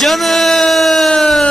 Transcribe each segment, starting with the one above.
Canım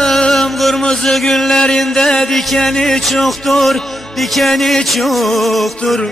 kırmızı güllerinde dikeni çoktur, dikeni çoktur.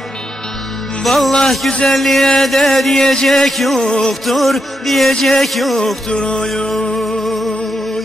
Vallahi güzelliğe de diyecek yoktur, diyecek yoktur oy oy.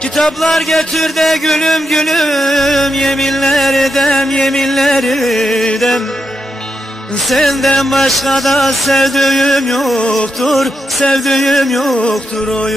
Kitaplar getir de gülüm gülüm yeminler edem yeminler edem Senden başka da sevdiğim yoktur sevdiğim yoktur oy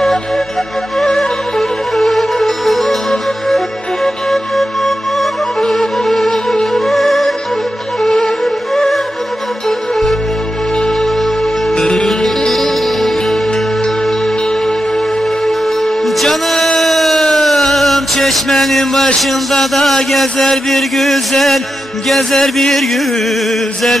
Canım çeşmenin başında da gezer bir güzel, gezer bir güzel.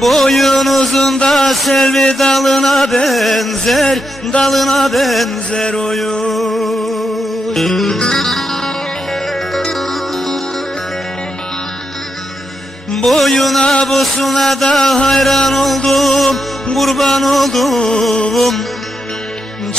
Boyun uzunda selvi dalına benzer, dalına benzer oyun. Boyuna busuna da hayran oldum, kurban oldum.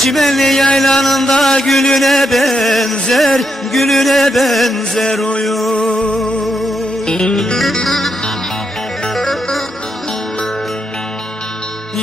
Çimenli yaylanında gülüne benzer, gülüne benzer oyun.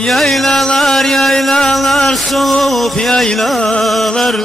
Yaylalar yaylalar soğuk yaylalar.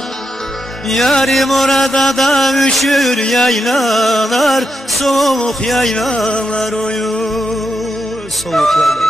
Yarim orada da üşür yaylalar Soğuk yaylalar oyun. Soğuk yaylalar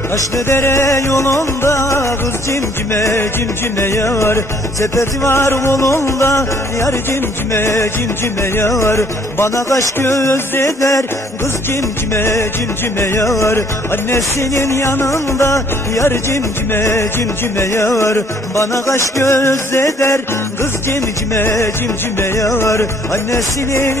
Taşlı dere yolunda kız cimcime cimcime yar. Sepeti var kolunda yar cimcime cimcime yar. Bana kaş göz eder kız cimcime cimcime yar. Annesinin yanında yar cimcime cimcime yar. Bana kaş göz eder kız cimcime cimcime yar. Annesinin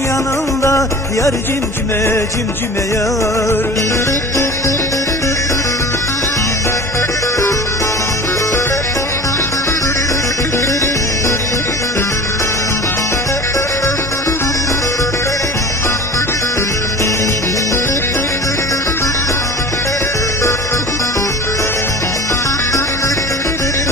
yanında yar cimcime cimcime yar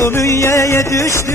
Yolum ünyeye düştü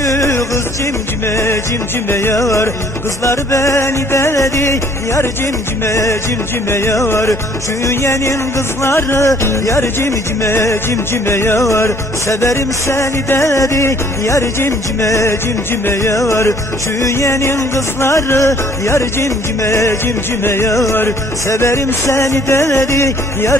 kız cimcime cimcime yar. Kızlar beni dedi yar cimcime cimcime yar. Şu ünyenin kızları yar cimcime cimcime yar. Severim seni dedi yar cimcime cimcime yar. Şu ünyenin kızları yar cimcime cimcime yar. Severim seni dedi yar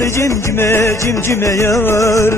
cimcime cimcime yar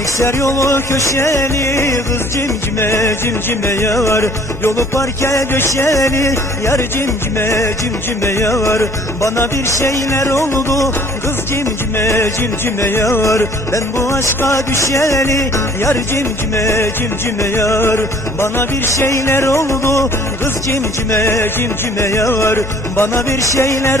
Keser yolu köşeli kız cimcime cimcime yar. Yolu parke döşeli yar cimcime cimcime yar. Bana bir şeyler oldu kız cimcime cimcime yar. Ben bu aşka düşeli yar cimcime cimcime yar. Bana bir şeyler oldu kız cimcime cimcime yar. Bana bir şeyler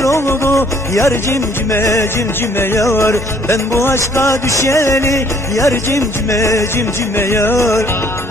oldu yar cimcime cimcime yar. Ben bu aşka düşeli yar cimcime cimcime cimcime yar